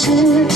true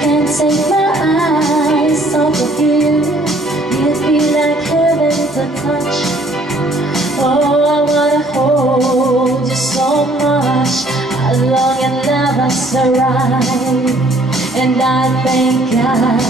Can't take my eyes off of you. You'd be like heaven to touch. Oh, I wanna hold you so much. How long and has arrived And I thank God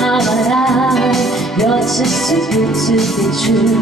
I'm alive You're just too good to be true.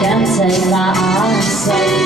Can't take my eyes off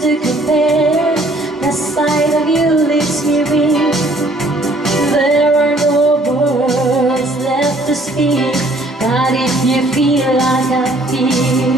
to compare. The sight of you leaves me There are no words left to speak. But if you feel like I feel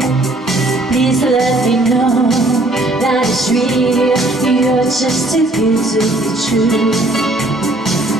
Please let me know that it's real. You're just too good to be true.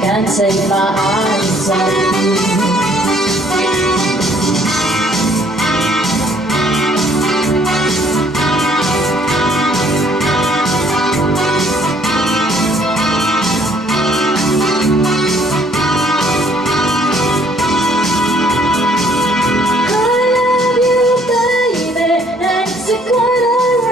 Can't take my eyes off you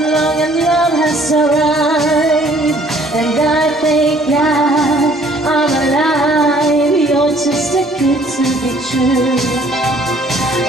Long as love has arrived And I think God I'm alive You're just too good to be true.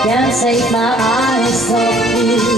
Can't take my eyes off you